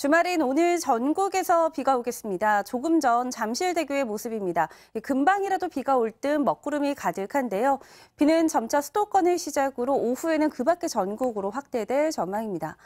주말인 오늘 전국에서 비가 오겠습니다. 조금 전 잠실대교의 모습입니다. 금방이라도 비가 올 듯 먹구름이 가득한데요. 비는 점차 수도권을 시작으로 오후에는 그 밖의 전국으로 확대될 전망입니다.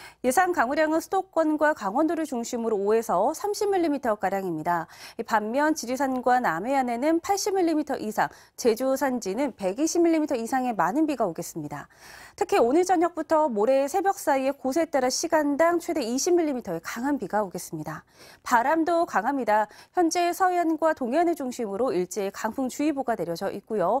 예상 강우량은 수도권과 강원도를 중심으로 5에서 30mm가량입니다. 반면 지리산과 남해안에는 80mm 이상, 제주 산지는 120mm 이상의 많은 비가 오겠습니다. 특히 오늘 저녁부터 모레 새벽 사이에 곳에 따라 시간당 최대 20mm 의 강한 비가 오겠습니다. 바람도 강합니다. 현재 서해안과 동해안을 중심으로 일제히 강풍주의보가 내려져 있고요.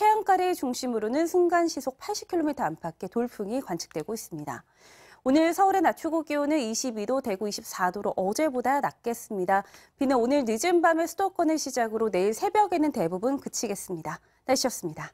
해안가를 중심으로는 순간 시속 80km 안팎의 돌풍이 관측되고 있습니다. 오늘 서울의 낮 최고 기온은 22도, 대구 24도로 어제보다 낮겠습니다. 비는 오늘 늦은 밤에 수도권을 시작으로 내일 새벽에는 대부분 그치겠습니다. 날씨였습니다.